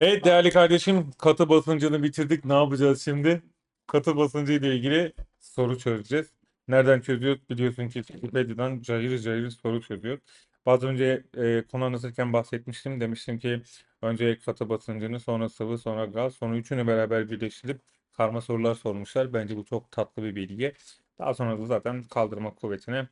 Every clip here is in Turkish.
Evet değerli kardeşim katı basıncını bitirdik. Ne yapacağız şimdi? Katı basıncı ile ilgili soru çözeceğiz. Nereden çözüyoruz? Biliyorsun ki Wikipedia'dan cayır cayır soru çözüyoruz. Az önce e, konu anlatırken bahsetmiştim. Demiştim ki önce katı basıncını sonra sıvı sonra gaz sonra üçünü beraber birleştirip karma sorular sormuşlar. Bence bu çok tatlı bir bilgi. Daha sonra da zaten kaldırma kuvvetine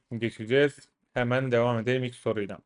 geçeceğiz. Hemen devam edelim ilk soruyla.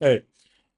Evet.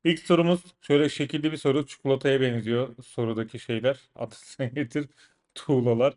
İlk sorumuz şöyle şekilli bir soru. Çikolataya benziyor sorudaki şeyler. Adı nedir? Tuğlalar.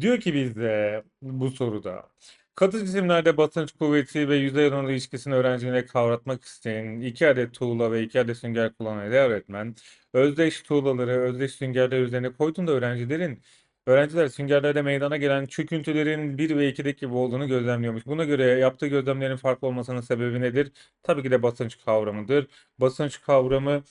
Diyor ki bizde bu soruda katı cisimlerde basınç kuvveti ve yüzey alanı ilişkisini öğrencilere kavratmak isteyen iki adet tuğla ve iki adet sünger kullanan öğretmen özdeş tuğlaları özdeş süngerler üzerine koyduğunda öğrencilerin Öğrenciler süngerlerde meydana gelen çöküntülerin 1 ve 2'deki gibi olduğunu gözlemliyormuş. Buna göre yaptığı gözlemlerin farklı olmasının sebebi nedir? Tabii ki de basınç kavramıdır. Basınç kavramı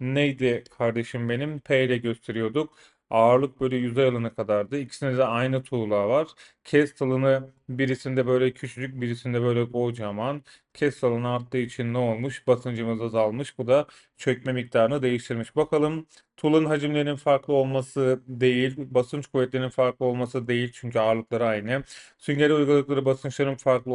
neydi kardeşim benim? P ile gösteriyorduk. Ağırlık bölü yüzey alanı kadardı. İkisinde de aynı tuğla var. Kes alanı birisinde böyle küçücük, birisinde böyle kocaman. Kes alanı arttığı için ne olmuş? Basıncımız azalmış. Bu da çökme miktarını değiştirmiş. Bakalım tuğlanın hacimlerinin farklı olması değil, basınç kuvvetlerinin farklı olması değil çünkü ağırlıkları aynı. Süngere uyguladıkları basınçların farklı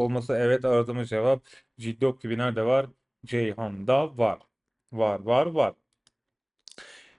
olması evet aradığımız cevap. Cillop gibi nerede var? Ceyhan'da var. Var, var, var.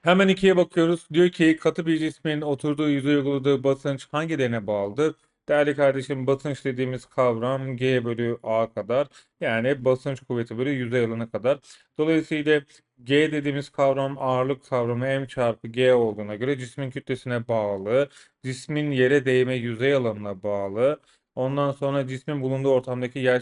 Hemen ikiye bakıyoruz. Diyor ki katı bir cismin oturduğu yüzeye uyguladığı basınç hangi değerine bağlıdır? Değerli kardeşim basınç dediğimiz kavram G bölü A kadar. Yani basınç kuvveti bölü yüzey alanı kadar. Dolayısıyla G dediğimiz kavram ağırlık kavramı M çarpı G olduğuna göre cismin kütlesine bağlı. Cismin yere değme yüzey alanına bağlı. Ondan sonra cismin bulunduğu ortamdaki yer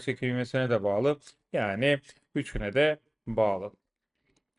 çekilmesine de bağlı. Yani üçüne de bağlı.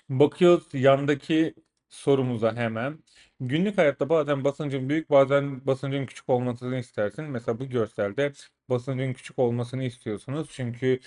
Bakıyoruz yandaki sorumuza hemen. Günlük hayatta bazen basıncın büyük bazen basıncın küçük olmasını istersin. Mesela bu görselde basıncın küçük olmasını istiyorsunuz. Çünkü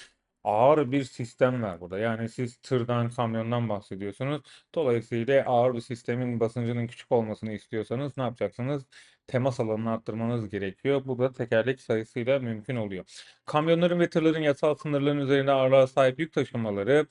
ağır bir sistem var burada. Yani siz tırdan, kamyondan bahsediyorsunuz. Dolayısıyla ağır bir sistemin basıncının küçük olmasını istiyorsanız ne yapacaksınız? Temas alanını arttırmanız gerekiyor. Bu da tekerlek sayısıyla mümkün oluyor. Kamyonların ve tırların yasal sınırların üzerinde ağırlığa sahip yük taşımaları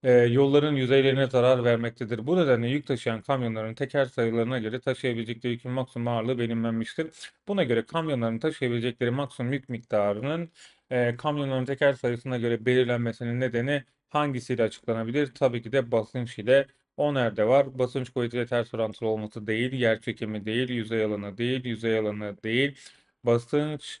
e, yolların yüzeylerine zarar vermektedir. Bu nedenle yük taşıyan kamyonların teker sayılarına göre taşıyabilecekleri yükün maksimum ağırlığı belirlenmiştir. Buna göre kamyonların taşıyabilecekleri maksimum yük miktarının e, kamyonların teker sayısına göre belirlenmesinin nedeni hangisiyle açıklanabilir? Tabii ki de basınç ile. O nerede var? Basınç kuvvetiyle ters orantılı olması değil, yer çekimi değil, yüzey alanı değil, yüzey alanı değil. Basınç,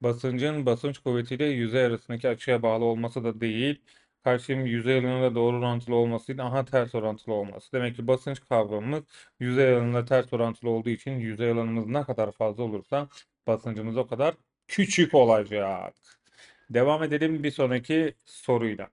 basıncın basınç kuvvetiyle yüzey arasındaki açıya bağlı olması da değil karşının yüzey alanıyla doğru orantılı olmasıyla aha ters orantılı olması. Demek ki basınç kavramımız yüzey alanıyla ters orantılı olduğu için yüzey alanımız ne kadar fazla olursa basıncımız o kadar küçük olacak. Devam edelim bir sonraki soruyla.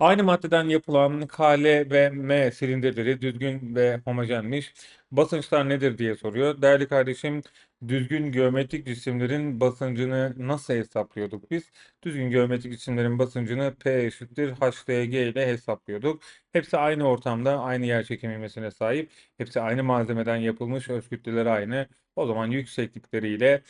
Aynı maddeden yapılan K, L ve M silindirleri düzgün ve homojenmiş. Basınçlar nedir diye soruyor. Değerli kardeşim, düzgün geometrik cisimlerin basıncını nasıl hesaplıyorduk biz? Düzgün geometrik cisimlerin basıncını P eşittir HDG ile hesaplıyorduk. Hepsi aynı ortamda aynı yer ivmesine sahip. Hepsi aynı malzemeden yapılmış, öz kütleleri aynı. O zaman yükseklikleriyle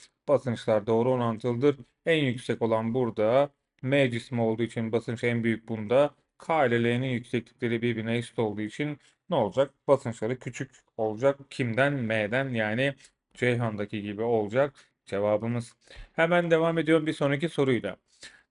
basınçlar doğru orantılıdır. En yüksek olan burada M cismi olduğu için basınç en büyük bunda. K ile L'nin yükseklikleri birbirine eşit olduğu için ne olacak? Basınçları küçük olacak. Kimden? M'den yani Ceyhan'daki gibi olacak cevabımız. Hemen devam ediyorum bir sonraki soruyla.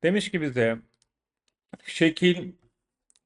Demiş ki bize şekil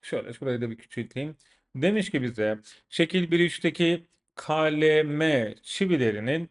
şöyle şurayı da bir küçülteyim. Demiş ki bize şekil 1-3'teki KLM çivilerinin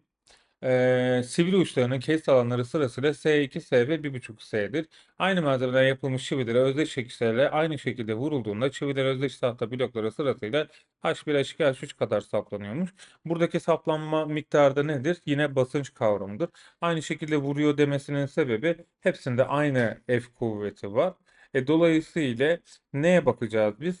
ee, sivri uçlarının kes alanları sırasıyla S2, S ve 1.5S'dir. Aynı malzemeden yapılmış çivilere özdeş çekişlerle aynı şekilde vurulduğunda çiviler özdeş tahta blokları sırasıyla H1, H2, H3 kadar saplanıyormuş. Buradaki saplanma miktarı da nedir? Yine basınç kavramıdır. Aynı şekilde vuruyor demesinin sebebi hepsinde aynı F kuvveti var. E, dolayısıyla neye bakacağız biz?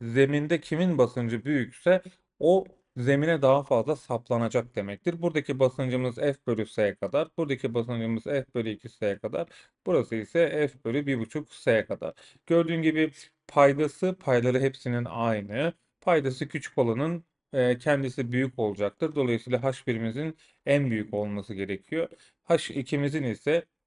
Zeminde kimin basıncı büyükse o zemine daha fazla saplanacak demektir. Buradaki basıncımız F bölü S kadar. Buradaki basıncımız F bölü 2 S kadar. Burası ise F bölü 1,5 S kadar. Gördüğün gibi paydası payları hepsinin aynı. Paydası küçük olanın e, kendisi büyük olacaktır. Dolayısıyla H1'imizin en büyük olması gerekiyor. H2'mizin ise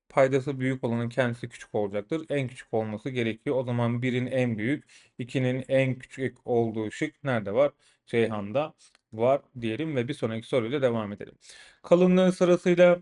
paydası büyük olanın kendisi küçük olacaktır. En küçük olması gerekiyor. O zaman 1'in en büyük, 2'nin en küçük olduğu şık nerede var? Ceyhan'da var diyelim ve bir sonraki soruyla devam edelim. Kalınlığı sırasıyla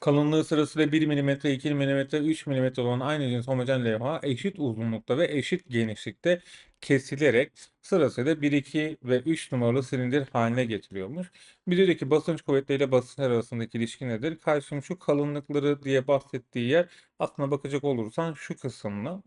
Kalınlığı sırasıyla 1 mm, 2 mm, 3 mm olan aynı cins homojen levha eşit uzunlukta ve eşit genişlikte kesilerek sırasıyla 1, 2 ve 3 numaralı silindir haline getiriyormuş. Bir diyor ki basınç kuvvetleriyle basınç arasındaki ilişki nedir? Karşım şu kalınlıkları diye bahsettiği yer aslına bakacak olursan şu kısımla.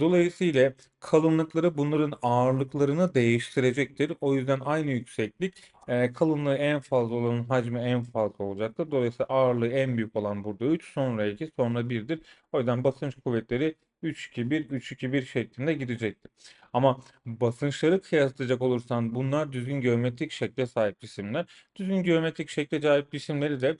Dolayısıyla kalınlıkları bunların ağırlıklarını değiştirecektir. O yüzden aynı yükseklik e, kalınlığı en fazla olanın hacmi en fazla olacaktır. Dolayısıyla ağırlığı en büyük olan burada 3, sonra 2, sonra 1'dir. O yüzden basınç kuvvetleri 3-2-1, 3-2-1 şeklinde gidecektir. Ama basınçları kıyaslayacak olursan bunlar düzgün geometrik şekle sahip cisimler. Düzgün geometrik şekle sahip cisimleri de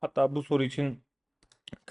hatta bu soru için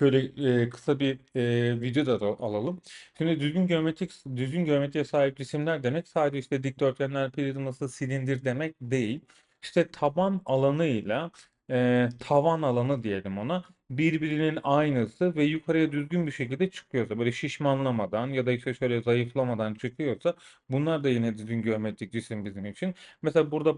Böyle e, kısa bir e, video da alalım. Şimdi düzgün geometrik düzgün geometriye sahip cisimler demek sadece işte dikdörtgenler, prizması, silindir demek değil. İşte taban alanıyla e, tavan alanı diyelim ona birbirinin aynısı ve yukarıya düzgün bir şekilde çıkıyorsa böyle şişmanlamadan ya da işte şöyle zayıflamadan çıkıyorsa bunlar da yine düzgün geometrik cisim bizim için. Mesela burada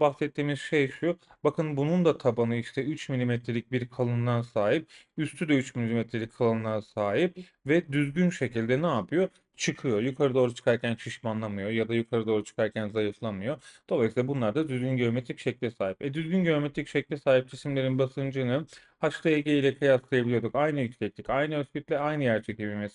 bahsettiğimiz şey şu. Bakın bunun da tabanı işte 3 milimetrelik bir kalınlığa sahip. Üstü de 3 milimetrelik kalınlığa sahip ve düzgün şekilde ne yapıyor? Çıkıyor. Yukarı doğru çıkarken şişmanlamıyor ya da yukarı doğru çıkarken zayıflamıyor. Dolayısıyla bunlar da düzgün geometrik şekle sahip. E düzgün geometrik şekle sahip cisimlerin basıncını HDG ile kıyaslayabiliyorduk. Aynı yükseklik, aynı öz kütle, aynı yer çekimi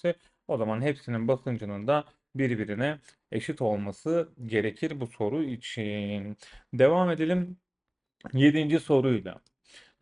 O zaman hepsinin basıncının da birbirine eşit olması gerekir bu soru için. Devam edelim 7. soruyla.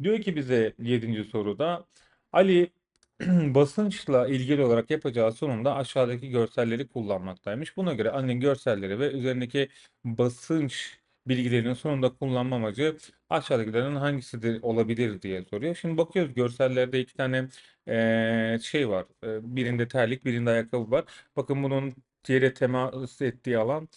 Diyor ki bize 7. soruda Ali basınçla ilgili olarak yapacağı sunumda aşağıdaki görselleri kullanmaktaymış. Buna göre Ali'nin görselleri ve üzerindeki basınç bilgilerinin sonunda kullanma amacı aşağıdakilerin hangisidir olabilir diye soruyor. Şimdi bakıyoruz görsellerde iki tane eee, şey var. Eee, birinde terlik, birinde ayakkabı var. Bakın bunun yere temas ettiği alan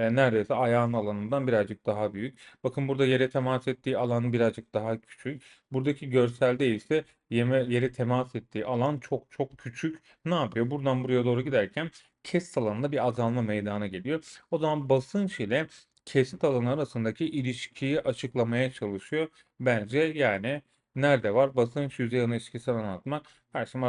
e, neredeyse ayağın alanından birazcık daha büyük. Bakın burada yere temas ettiği alan birazcık daha küçük. Buradaki görselde ise yeme, yere temas ettiği alan çok çok küçük. Ne yapıyor? Buradan buraya doğru giderken kesit alanında bir azalma meydana geliyor. O zaman basınç ile kesit alanı arasındaki ilişkiyi açıklamaya çalışıyor. Bence yani nerede var? Basınç yüzey alanı ilişkisini anlatmak. Karşıma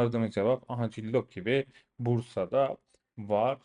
aradığımız cevap aha gibi Bursa'da var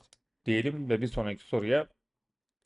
diyelim ve bir sonraki soruya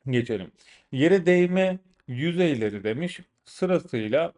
geçelim. Yere değme yüzeyleri demiş. Sırasıyla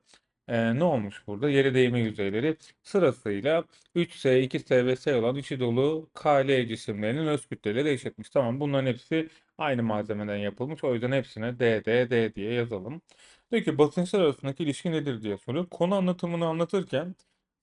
e, ne olmuş burada? Yere değme yüzeyleri sırasıyla 3S, 2S ve S olan içi dolu KL cisimlerinin öz kütleleri eşitmiş. Tamam bunların hepsi aynı malzemeden yapılmış. O yüzden hepsine D, D, D diye yazalım. Diyor ki basınçlar arasındaki ilişki nedir diye soruyor. Konu anlatımını anlatırken,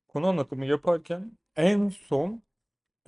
konu anlatımı yaparken en son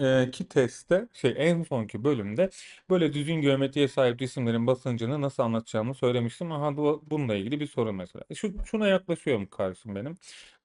e, ki testte şey en sonki bölümde böyle düzgün geometriye sahip cisimlerin basıncını nasıl anlatacağımı söylemiştim. Aha bu, bununla ilgili bir soru mesela. E, Şu, şuna yaklaşıyorum karşım benim.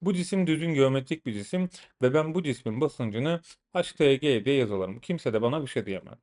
Bu cisim düzgün geometrik bir cisim ve ben bu cismin basıncını HTG diye yazalım. Kimse de bana bir şey diyemez.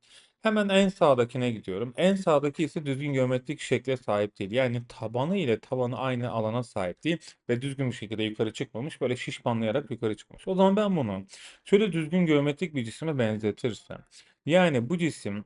Hemen en sağdakine gidiyorum. En sağdaki ise düzgün geometrik şekle sahip değil. Yani tabanı ile tavanı aynı alana sahip değil ve düzgün bir şekilde yukarı çıkmamış. Böyle şişmanlayarak yukarı çıkmış. O zaman ben bunu şöyle düzgün geometrik bir cisime benzetirsem. Yani bu cisim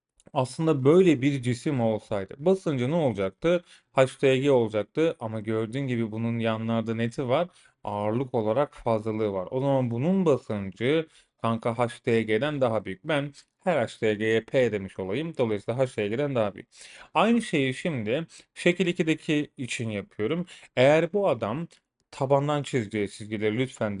aslında böyle bir cisim olsaydı basıncı ne olacaktı? HTG olacaktı ama gördüğün gibi bunun yanlarda neti var. Ağırlık olarak fazlalığı var. O zaman bunun basıncı kanka HTG'den daha büyük. Ben her HTG'ye P demiş olayım. Dolayısıyla HTG'den daha büyük. Aynı şeyi şimdi şekil 2'deki için yapıyorum. Eğer bu adam tabandan çizeceği çizgileri lütfen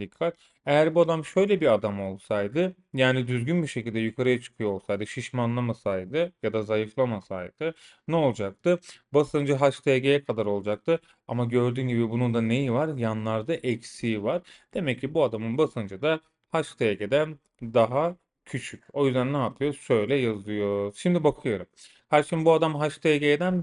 dikkat. Eğer bu adam şöyle bir adam olsaydı, yani düzgün bir şekilde yukarıya çıkıyor olsaydı, şişmanlamasaydı ya da zayıflamasaydı ne olacaktı? Basıncı HTG'ye kadar olacaktı. Ama gördüğün gibi bunun da neyi var? Yanlarda eksiği var. Demek ki bu adamın basıncı da HTG'den daha küçük. O yüzden ne yapıyor? Şöyle yazıyor. Şimdi bakıyorum. Her şimdi bu adam HTG'den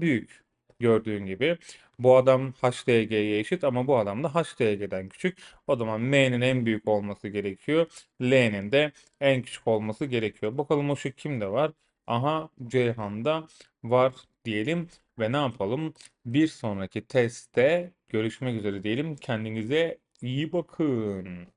büyük. Gördüğün gibi. Bu adam HDG'ye eşit ama bu adam da HDG'den küçük. O zaman M'nin en büyük olması gerekiyor. L'nin de en küçük olması gerekiyor. Bakalım o şu kimde var? Aha Ceyhan'da var diyelim ve ne yapalım? Bir sonraki testte görüşmek üzere diyelim. Kendinize iyi bakın.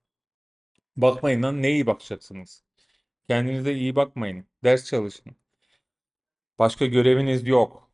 Bakmayın lan ne iyi bakacaksınız? Kendinize iyi bakmayın. Ders çalışın. Başka göreviniz yok.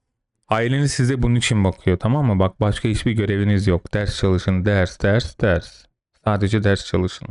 Aileniz size bunun için bakıyor tamam mı? Bak başka hiçbir göreviniz yok. Ders çalışın, ders, ders, ders. Sadece ders çalışın.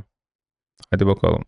Hadi bakalım.